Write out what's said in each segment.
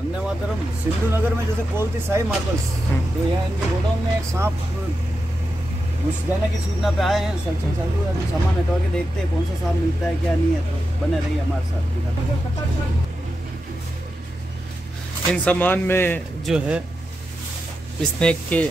वंदे मातरम सिंधु नगर में जैसे कोलती साई मार्बल्स हम्म। तो यहाँ इनके गोडाउन में एक सांप घुस जाने की सूचना पे आए हैं सर्चिंग चालू है सामान हटवा के देखते हैं कौन सा सांप मिलता है क्या नहीं है तो बने रहिए हमारे साथ इन सामान में जो है स्नेक के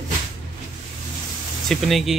छिपने की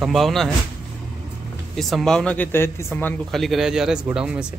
संभावना है। इस संभावना के तहत ही सामान को खाली कराया जा रहा है इस गोडाउन में से।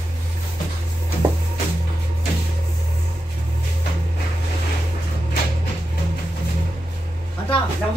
लागलं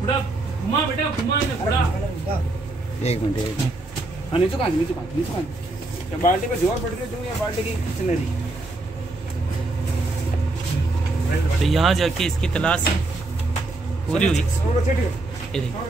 थोड़ा घुमा बेटा घुमा ना थोड़ा एक मिनट एक हाँ नीचे कहाँ नीचे कहाँ नीचे कहाँ या बाल्टी पे ज़ोर पड़ रही है या बाल्टी की सिनरी? तो यहाँ जाके इसकी तलाश पूरी हुई। ये देखिए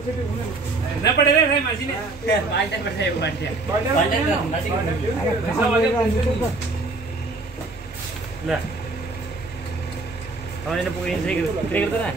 ना पड़े रे रे माजी ने बाल्टी पे है बाल्टी बाल्टी पैसा वाले ले हमारे ने। पूरी सही कर करता ना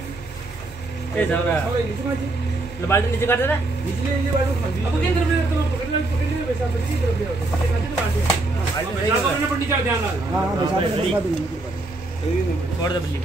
ए जाओ ले बाल्टी नीचे काट दे नीचे ले बाल्टी। अब किन तरफ़ ले तो पकड़ ले पकड़ ले पैसा बच्ची तरफ़ ले पकड़ ले बाल्टी बाल्टी पैसा तो पड़ जा ध्यान लगा छोड़ दे बिल्ली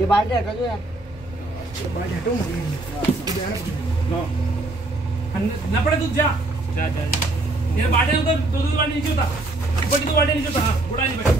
ये बाल्टी हटा दो यार ना पड़े तू जा। जा जा ये बाटे उधर दो दो बाटे नीचे होता। ऊपर की दो नीचे होता हाँ बुढ़ा नहीं बैठा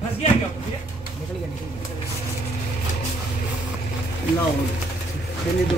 फंस गया क्या? फंस गया? ना हो चलिए दो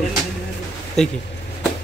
देखिए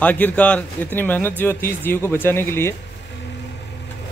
आखिरकार इतनी मेहनत जो थी इस जीव को बचाने के लिए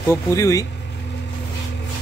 वो पूरी हुई।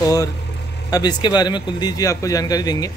और अब इसके बारे में कुलदीप जी आपको जानकारी देंगे।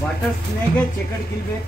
वाटर स्नेक है चेकर्ड किलबेक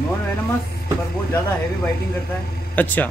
नॉन वेनमस पर बहुत ज़्यादा हैवी बाइटिंग करता है। अच्छा।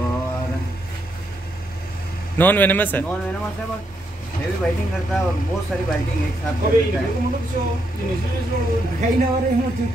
और नॉन वेनमस है। नॉन वेनमस है बस हैवी बाइटिंग करता है और बहुत सारी बाइटिंग एक साथ देता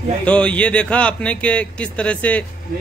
है। तो ये देखा आपने कि किस तरह से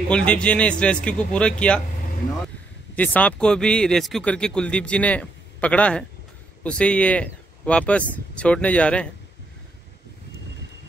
कुलदीप जी ने इस रेस्क्यू को पूरा किया? जिस सांप को भी रेस्क्यू करके कुलदीप जी ने पकड़ा है उसे ये वापस छोड़ने जा रहे हैं।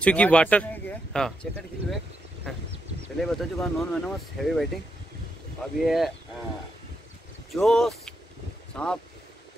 क्योंकि वाटर है। हाँ। पहले बता चुका नॉन वेनमस हैवी बाइटिंग अब ये जो सांप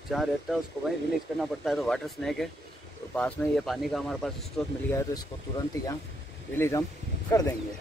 जहाँ रहता है उसको वहीं रिलीज़ करना पड़ता है तो वाटर स्नेक है। और पास में ये पानी का हमारे पास स्टोर मिल गया है तो इसको तुरंत ही यहाँ रिलीज़ हम कर देंगे।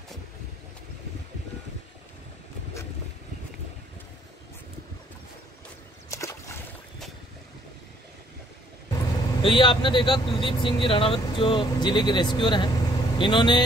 तो ये आपने देखा कुलदीप सिंह जी राणावत जो ज़िले के रेस्क्यूअर हैं, इन्होंने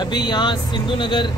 अभी यहाँ सिंधु नगर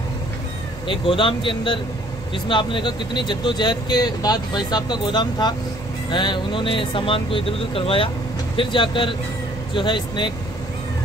एक गोदाम के अंदर जिसमें आपने देखा कितनी जद्दोजहद के बाद भाई साहब का गोदाम था उन्होंने सामान को इधर उधर करवाया फिर जाकर जो है स्नेक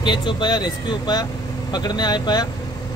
कैच हो पाया रेस्क्यू हो पाया पकड़ने आ पाया।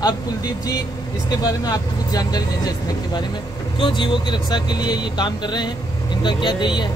अब कुलदीप जी इसके बारे में आपको कुछ जानकारी देंगे स्नैक के बारे में। क्यों जीवों की रक्षा के लिए ये काम कर रहे हैं? इनका क्या ध्येय है?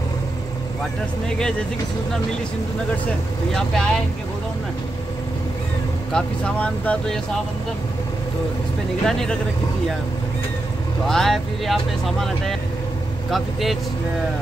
वाटर स्नेक है जैसे कि सूचना मिली सिंधु नगर से तो यहाँ पे आया इनके गोडाउन में। काफ़ी सामान था तो ये साफ़ अंदर तो इस पर निगरानी रख रखी थी यहाँ तो आया फिर यहाँ पे सामान हटाया काफ़ी तेज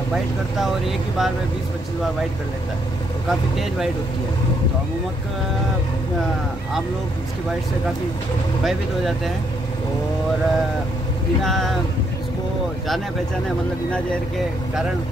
बाइट करता है और एक ही बार में बीस पच्चीस बार बाइट कर लेता है। तो काफ़ी तेज बाइट होती है। तो अमूमक आम लोग इसकी बाइट से काफ़ी भयभीत हो जाते हैं। और बिना इसको जाने पहचाने मतलब बिना जहर के कारण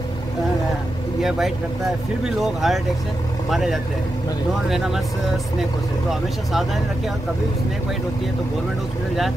यह बाइट करता है। फिर भी लोग हार्ट अटैक से मारे जाते हैं। नॉन वेनमस स्नेकों से तो हमेशा सावधानी रखें और कभी स्नेक बाइट होती है तो गवर्नमेंट हॉस्पिटल जाए।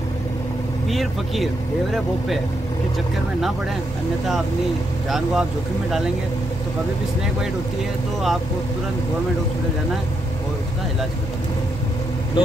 पीर फकीर देवरे बोपे के चक्कर में ना पड़े अन्यथा अपनी जान को आप जोखिम में डालेंगे। तो कभी भी स्नेक बाइट होती है तो आपको तुरंत गवर्नमेंट हॉस्पिटल जाना है और उसका इलाज करना है। तो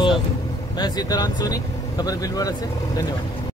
मैं सीताराम सोनी खबर बिलवाड़ा से धन्यवाद।